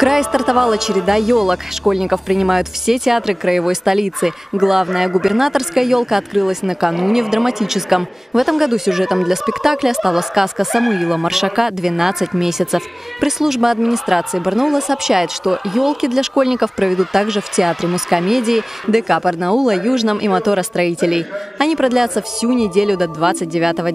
крае стартовала череда елок. Школьников принимают все театры краевой столицы. Главная губернаторская елка открылась накануне в драматическом. В этом году сюжетом для спектакля стала сказка Самуила Маршака «12 месяцев». Пресс-служба администрации Барнаула сообщает, что елки для школьников проведут также в Театре Мускомедии, ДК Барнаула, Южном и моторостроителей. Они продлятся всю неделю до 29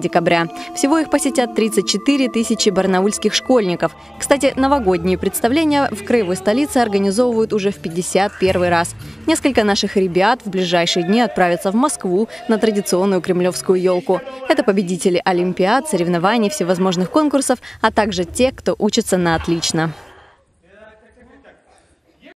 декабря. Всего их посетят 34 тысячи барнаульских школьников. Кстати, новогодние представления в краевой столице организовывают уже в 51 раз. Несколько наших ребят в ближайшие дни отправятся в Москву на традиционную кремлевскую елку. Это победители олимпиад, соревнований, всевозможных конкурсов, а также те, кто учится на отлично.